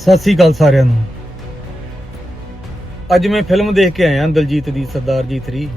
ਸਤਿ ਸ੍ਰੀ ਅਕਾਲ ਸਾਰਿਆਂ ਨੂੰ। ਅੱਜ ਮੈਂ ਫਿਲਮ ਦੇਖ ਕੇ ਆਇਆ ਦਲਜੀਤ ਦੀ, ਸਰਦਾਰ ਜੀ 3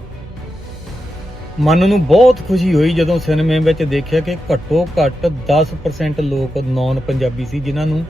ਮਨ ਨੂੰ ਬਹੁਤ ਖੁਸ਼ੀ ਹੋਈ ਜਦੋਂ ਸਿਨੇਮੇ ਵਿੱਚ ਦੇਖਿਆ ਕਿ ਘੱਟੋ ਘੱਟ 10% ਲੋਕ ਨੌਨ ਪੰਜਾਬੀ ਸੀ, ਜਿਨ੍ਹਾਂ ਨੂੰ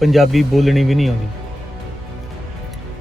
ਪੰਜਾਬੀ ਬੋਲਣੀ ਵੀ ਨਹੀਂ ਆਉਂਦੀ।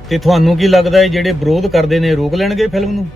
ਤੇ ਤੁਹਾਨੂੰ ਕੀ ਲੱਗਦਾ ਹੈ ਜਿਹੜੇ ਵਿਰੋਧ ਕਰਦੇ ਨੇ, ਰੋਕ ਲੈਣਗੇ ਫਿਲਮ ਨੂੰ?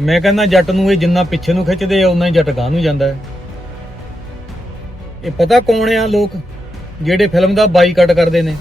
ਮੈਂ ਕਹਿੰਦਾ ਜੱਟ ਨੂੰ ਇਹ ਜਿੰਨਾ ਪਿੱਛੇ ਨੂੰ ਖਿੱਚਦੇ ਆ ਉਨਾ ਹੀ ਜੱਟ ਗਾਂ ਨੂੰ ਜਾਂਦਾ ਹੈ। ਇਹ ਪਤਾ ਕੌਣ ਆ ਲੋਕ? ਜਿਹੜੇ ਫਿਲਮ ਦਾ ਬਾਈਕਾਟ ਕਰਦੇ ਨੇ।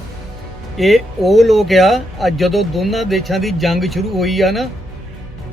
ਇਹ ਉਹ ਲੋਕ ਆ ਅੱਜ ਜਦੋਂ ਦੋਨਾਂ ਦੇਸ਼ਾਂ ਦੀ ਜੰਗ ਸ਼ੁਰੂ ਹੋਈ ਆ ਨਾ,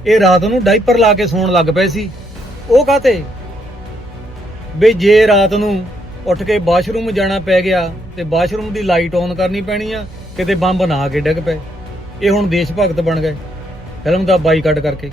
ਇਹ ਰਾਤ ਨੂੰ ਡਾਈਪਰ ਲਾ ਕੇ ਸੌਣ ਲੱਗ ਪਏ ਸੀ। ਉਹ ਕਾਤੇ ਵੀ ਜੇ ਰਾਤ ਨੂੰ ਉੱਠ ਕੇ ਬਾਥਰੂਮ ਜਾਣਾ ਪੈ ਗਿਆ ਤੇ ਬਾਥਰੂਮ ਦੀ ਲਾਈਟ ਔਨ ਕਰਨੀ ਪੈਣੀ ਆ, ਕਿਤੇ ਬੰਬ ਨਾ ਕੇ ਡਿੱਗ ਪਏ। ਇਹ ਹੁਣ ਦੇਸ਼ ਭਗਤ ਬਣ ਗਏ, ਫਿਲਮ ਦਾ ਬਾਈਕਾਟ ਕਰਕੇ।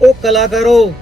ਉਹ ਕਲਾਕਾਰੋ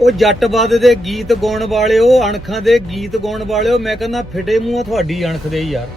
ਉਹ ਜੱਟਵਾਦ ਦੇ ਗੀਤ ਗਾਉਣ ਵਾਲਿਓ ਅਣਖਾਂ ਦੇ ਗੀਤ ਗਾਉਣ ਵਾਲਿਓ ਮੈਂ ਕਹਿੰਦਾ ਫਿਟੇ ਮੂੰਹ ਆ ਤੁਹਾਡੀ ਅਣਖ ਦੇ ਯਾਰ।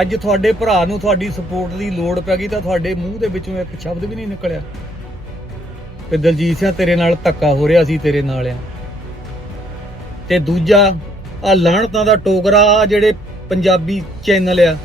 ਅੱਜ ਤੁਹਾਡੇ ਭਰਾ ਨੂੰ ਤੁਹਾਡੀ ਸਪੋਰਟ ਦੀ ਲੋੜ ਪੈ ਗਈ ਤਾਂ ਤੁਹਾਡੇ ਮੂੰਹ ਦੇ ਵਿੱਚੋਂ ਇੱਕ ਸ਼ਬਦ ਵੀ ਨਹੀਂ ਨਿਕਲਿਆ। ਤੇ ਦਲਜੀਤ ਸਿੰਘ ਤੇਰੇ ਨਾਲ ਧੱਕਾ ਹੋ ਰਿਹਾ ਸੀ ਤੇਰੇ ਨਾਲ ਆ। ਤੇ ਦੂਜਾ, ਆ ਲਾਹਣਤਾਂ ਦਾ ਟੋਕਰਾ ਆ ਜਿਹੜੇ ਪੰਜਾਬੀ ਚੈਨਲ ਆ।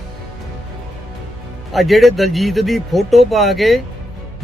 ਆ ਜਿਹੜੇ ਦਲਜੀਤ ਦੀ ਫੋਟੋ ਪਾ ਕੇ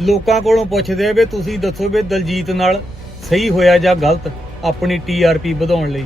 ਲੋਕਾਂ ਕੋਲੋਂ ਪੁੱਛਦੇ ਆ ਵੀ ਤੁਸੀਂ ਦੱਸੋ ਵੀ ਦਲਜੀਤ ਨਾਲ ਸਹੀ ਹੋਇਆ ਜਾਂ ਗਲਤ, ਆਪਣੀ ਟੀਆਰਪੀ ਵਧਾਉਣ ਲਈ।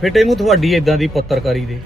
ਫਿੱਟੇ ਮੂੰਹ ਤੁਹਾਡੀ ਇਦਾਂ ਦੀ ਪੱਤਰਕਾਰੀ ਦੇ।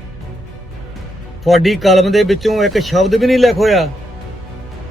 ਤੁਹਾਡੀ ਕਲਮ ਦੇ ਵਿੱਚੋਂ ਇੱਕ ਸ਼ਬਦ ਵੀ ਨਹੀਂ ਲਿਖ ਹੋਇਆ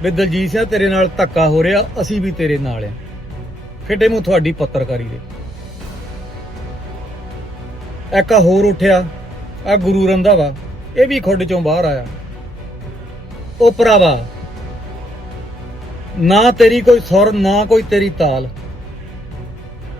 ਵੀ ਦਲਜੀਤ ਸਿੰਘ ਤੇਰੇ ਨਾਲ ਧੱਕਾ ਹੋ ਰਿਹਾ, ਅਸੀਂ ਵੀ ਤੇਰੇ ਨਾਲ ਆ। ਫਿੱਟੇ ਮੂੰਹ ਤੁਹਾਡੀ ਪੱਤਰਕਾਰੀ ਦੇ। ਇੱਕ ਹੋਰ ਉੱਠਿਆ, ਆ ਗੁਰੂ ਰੰਧਾਵਾ, ਇਹ ਵੀ ਖੁੱਡ ਚੋਂ ਬਾਹਰ ਆਇਆ। ਉਹ ਭਰਾਵਾ, ਨਾ ਤੇਰੀ ਕੋਈ ਸੁਰ, ਨਾ ਕੋਈ ਤੇਰੀ ਤਾਲ।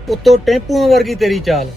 ਉੱਤੋਂ ਟੈਂਪੂਆਂ ਵਰਗੀ ਤੇਰੀ ਚਾਲ।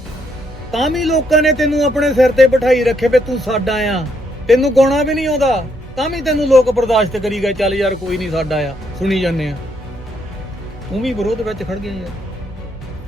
ਤਾਂ ਵੀ ਲੋਕਾਂ ਨੇ ਤੈਨੂੰ ਆਪਣੇ ਸਿਰ ਤੇ ਬਿਠਾਈ ਰੱਖੇ ਵੀ ਤੂੰ ਸਾਡਾ ਆ। ਤੈਨੂੰ ਗਾਉਣਾ ਵੀ ਨਹੀਂ ਆਉਂਦਾ, ਤਾਂ ਵੀ ਤੈਨੂੰ ਲੋਕ ਬਰਦਾਸ਼ਤ ਕਰੀ ਗਏ, ਚੱਲ ਯਾਰ ਕੋਈ ਨਹੀਂ ਸਾਡਾ ਆ, ਸੁਣੀ ਜਾਂਦੇ ਆ। ਤੂੰ ਵੀ ਵਿਰੋਧ ਵਿੱਚ ਖੜ ਗਿਆ ਯਾਰ,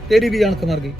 ਤੇਰੀ ਵੀ ਅਣਖ ਮਰ ਗਈ।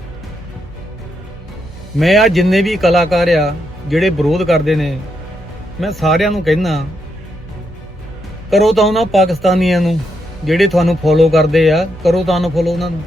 ਮੈਂ ਆ ਜਿੰਨੇ ਵੀ ਕਲਾਕਾਰ ਆ, ਜਿਹੜੇ ਵਿਰੋਧ ਕਰਦੇ ਨੇ, ਮੈਂ ਸਾਰਿਆਂ ਨੂੰ ਕਹਿਣਾ ਕਰੋ ਤਾਂ ਉਹਨਾਂ ਪਾਕਿਸਤਾਨੀਆਂ ਨੂੰ, ਜਿਹੜੇ ਤੁਹਾਨੂੰ ਫੋਲੋ ਕਰਦੇ ਆ, ਕਰੋ ਤਾਂ ਅਨਫੋਲੋ ਉਹਨਾਂ ਨੂੰ।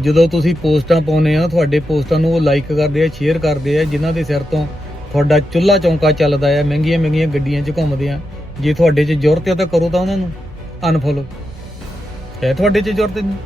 ਜਦੋਂ ਤੁਸੀਂ ਪੋਸਟਾਂ ਪਾਉਨੇ ਆ, ਤੁਹਾਡੇ ਪੋਸਟਾਂ ਨੂੰ ਉਹ ਲਾਈਕ ਕਰਦੇ ਆ ਸ਼ੇਅਰ ਕਰਦੇ ਆ, ਜਿਨ੍ਹਾਂ ਦੇ ਸਿਰ ਤੋਂ ਤੁਹਾਡਾ ਚੁੱਲ੍ਹਾ ਚੌਂਕਾ ਚੱਲਦਾ ਆ, ਮਹਿੰਗੀਆਂ ਮਹਿੰਗੀਆਂ ਗੱਡੀਆਂ 'ਚ ਘੁੰਮਦੇ ਆ। ਜੇ ਤੁਹਾਡੇ 'ਚ ਜ਼ਰੂਰਤ ਆ ਤਾਂ ਕਰੋ ਤਾਂ ਉਹਨਾਂ ਨੂੰ। ਅਨਫੋਲੋ ਹੈ ਤੁਹਾਡੇ 'ਚ ਜ਼ਰੂਰਤ ਨਹੀਂ।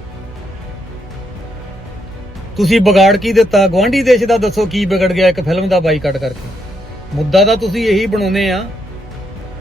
ਤੁਸੀਂ ਵਿਗਾੜ ਕੀ ਦਿੱਤਾ? ਗਵਾਂਢੀ ਦੇਸ਼ ਦਾ ਦੱਸੋ ਕੀ ਵਿਗੜ ਗਿਆ ਇੱਕ ਫਿਲਮ ਦਾ ਬਾਈਕਾਟ ਕਰਕੇ। ਮੁੱਦਾ ਤਾਂ ਤੁਸੀਂ ਇਹੀ ਬਣਾਉਨੇ ਆ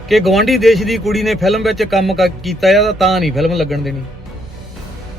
ਕਿ ਗਵਾਂਢੀ ਦੇਸ਼ ਦੀ ਕੁੜੀ ਨੇ ਫਿਲਮ ਵਿੱਚ ਕੰਮ ਕੀਤਾ ਆ ਤਾਂ ਨਹੀਂ ਫਿਲਮ ਲੱਗਣ ਦੇਣੀ।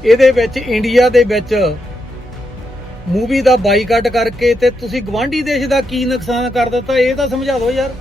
ਇਹਦੇ ਵਿੱਚ ਇੰਡੀਆ ਦੇ ਵਿੱਚ ਮੂਵੀ ਦਾ ਬਾਈਕਾਟ ਕਰਕੇ ਤੇ ਤੁਸੀਂ ਗਵਾਂਢੀ ਦੇਸ਼ ਦਾ ਕੀ ਨੁਕਸਾਨ ਕਰ ਦਿੱਤਾ, ਇਹ ਤਾਂ ਸਮਝਾ ਦਿਓ ਯਾਰ।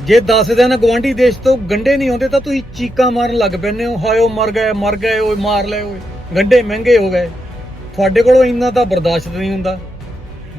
ਜੇ 10 ਦਿਨ ਗਵਾਂਢੀ ਦੇਸ਼ ਤੋਂ ਗੰਡੇ ਨਹੀਂ ਆਉਂਦੇ ਤਾਂ ਤੁਸੀਂ ਚੀਕਾਂ ਮਾਰਨ ਲੱਗ ਪੈਂਦੇ ਹੋ। ਹਾਇਓ ਮਰ ਗਏ ਮਰ ਗਏ, ਓਏ, ਮਾਰ ਲੈ ਓਏ। ਗੰਡੇ ਮਹਿੰਗੇ ਹੋ ਗਏ। ਤੁਹਾਡੇ ਕੋਲੋਂ ਇੰਨਾ ਤਾਂ ਬਰਦਾਸ਼ਤ ਨਹੀਂ ਹੁੰਦਾ।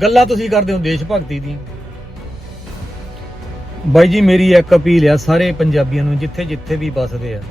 ਗੱਲਾਂ ਤੁਸੀਂ ਕਰਦੇ ਹੋ ਦੇਸ਼ ਭਗਤੀ ਦੀ ਬਾਈ ਜੀ, ਮੇਰੀ ਇੱਕ ਅਪੀਲ ਆ, ਸਾਰੇ ਪੰਜਾਬੀਆਂ ਨੂੰ ਜਿੱਥੇ ਜਿੱਥੇ ਵੀ ਵੱਸਦੇ ਆ।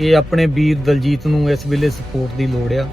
ਕਿ ਆਪਣੇ ਵੀਰ ਦਲਜੀਤ ਨੂੰ ਇਸ ਵੇਲੇ ਸਪੋਰਟ ਦੀ ਲੋੜ ਆ।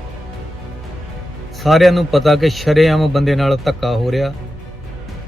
ਸਾਰਿਆਂ ਨੂੰ ਪਤਾ ਕਿ ਸ਼ਰੇਆਮ ਬੰਦੇ ਨਾਲ ਧੱਕਾ ਹੋ ਰਿਹਾ।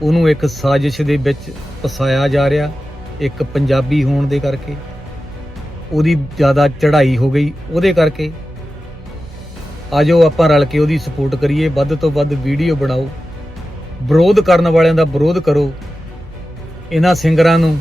ਉਹਨੂੰ ਇੱਕ ਸਾਜ਼ਿਸ਼ ਦੇ ਵਿੱਚ ਫਸਾਇਆ ਜਾ ਰਿਹਾ, ਇੱਕ ਪੰਜਾਬੀ ਹੋਣ ਦੇ ਕਰਕੇ। ਉਹਦੀ ਜ਼ਿਆਦਾ ਚੜ੍ਹਾਈ ਹੋ ਗਈ ਉਹਦੇ ਕਰਕੇ। ਆਜੋ ਆਪਾਂ ਰਲ ਕੇ ਉਹਦੀ ਸਪੋਰਟ ਕਰੀਏ, ਵੱਧ ਤੋਂ ਵੱਧ ਵੀਡੀਓ ਬਣਾਓ। ਵਿਰੋਧ ਕਰਨ ਵਾਲਿਆਂ ਦਾ ਵਿਰੋਧ ਕਰੋ। ਇਹਨਾਂ ਸਿੰਗਰਾਂ ਨੂੰ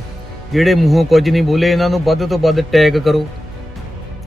ਜਿਹੜੇ ਮੂੰਹੋਂ ਕੁਝ ਨਹੀਂ ਬੋਲੇ, ਇਹਨਾਂ ਨੂੰ ਵੱਧ ਤੋਂ ਵੱਧ ਟੈਗ ਕਰੋ।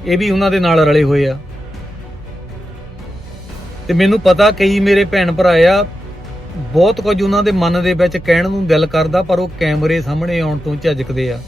ਇਹ ਵੀ ਉਹਨਾਂ ਦੇ ਨਾਲ ਰਲੇ ਹੋਏ ਆ। ਤੇ ਮੈਨੂੰ ਪਤਾ ਕਈ ਮੇਰੇ ਭੈਣ ਭਰਾ ਆ, ਬਹੁਤ ਕੁਝ ਉਹਨਾਂ ਦੇ ਮਨ ਦੇ ਵਿੱਚ ਕਹਿਣ ਨੂੰ ਦਿਲ ਕਰਦਾ, ਪਰ ਉਹ ਕੈਮਰੇ ਸਾਹਮਣੇ ਆਉਣ ਤੋਂ ਝਿਜਕਦੇ ਆ।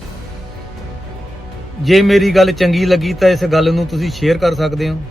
ਜੇ ਮੇਰੀ ਗੱਲ ਚੰਗੀ ਲੱਗੀ ਤਾਂ ਇਸ ਗੱਲ ਨੂੰ ਤੁਸੀਂ ਸ਼ੇਅਰ ਕਰ ਸਕਦੇ ਹੋ।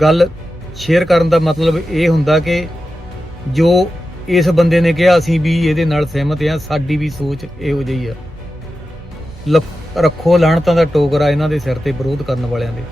ਗੱਲ ਸ਼ੇਅਰ ਕਰਨ ਦਾ ਮਤਲਬ ਇਹ ਹੁੰਦਾ ਕਿ ਜੋ ਇਸ ਬੰਦੇ ਨੇ ਕਿਹਾ, ਅਸੀਂ ਵੀ ਇਹਦੇ ਨਾਲ ਸਹਿਮਤ ਹਾਂ ਸਾਡੀ ਵੀ ਸੋਚ ਇਹੋ ਜਿਹੀ ਆ। ਰੱਖੋ ਲਾਹਣਤਾਂ ਦਾ ਟੋਕਰਾ ਇਹਨਾਂ ਦੇ ਸਿਰ ਤੇ ਵਿਰੋਧ ਕਰਨ ਵਾਲਿਆਂ ਦੇ।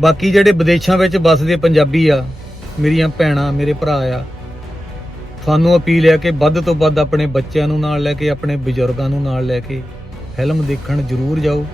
ਬਾਕੀ ਜਿਹੜੇ ਵਿਦੇਸ਼ਾਂ ਵਿੱਚ ਵੱਸਦੇ ਪੰਜਾਬੀ ਆ, ਮੇਰੀਆਂ ਭੈਣਾਂ, ਮੇਰੇ ਭਰਾ ਆ ਤੁਹਾਨੂੰ ਅਪੀਲ ਹੈ ਕਿ ਵੱਧ ਤੋਂ ਵੱਧ ਆਪਣੇ ਬੱਚਿਆਂ ਨੂੰ ਨਾਲ ਲੈ ਕੇ, ਆਪਣੇ ਬਜ਼ੁਰਗਾਂ ਨੂੰ ਨਾਲ ਲੈ ਕੇ ਫਿਲਮ ਦੇਖਣ ਜ਼ਰੂਰ ਜਾਓ।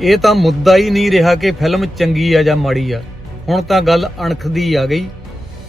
ਇਹ ਤਾਂ ਮੁੱਦਾ ਹੀ ਨਹੀਂ ਰਿਹਾ ਕਿ ਫਿਲਮ ਚੰਗੀ ਆ ਜਾਂ ਮਾੜੀ ਆ। ਹੁਣ ਤਾਂ ਗੱਲ ਅਣਖ ਦੀ ਆ ਗਈ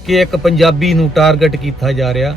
ਕਿ ਇੱਕ ਪੰਜਾਬੀ ਨੂੰ ਟਾਰਗੇਟ ਕੀਤਾ ਜਾ ਰਿਹਾ।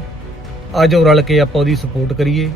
ਆਜੋ ਰਲ ਕੇ ਆਪਾਂ ਉਹਦੀ ਸਪੋਰਟ ਕਰੀਏ।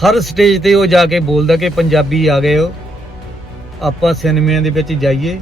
ਹਰ ਸਟੇਜ ਤੇ ਉਹ ਜਾ ਕੇ ਬੋਲਦਾ ਕਿ ਪੰਜਾਬੀ ਆ ਗਏ ਹੋ। ਆਪਾਂ ਸਿਨੇਮਿਆਂ ਦੇ ਵਿੱਚ ਜਾਈਏ,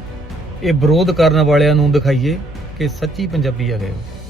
ਇਹ ਵਿਰੋਧ ਕਰਨ ਵਾਲਿਆਂ ਨੂੰ ਦਿਖਾਈਏ ਕਿ ਸੱਚੀ ਪੰਜਾਬੀ ਆ ਗਏ ਹੋ।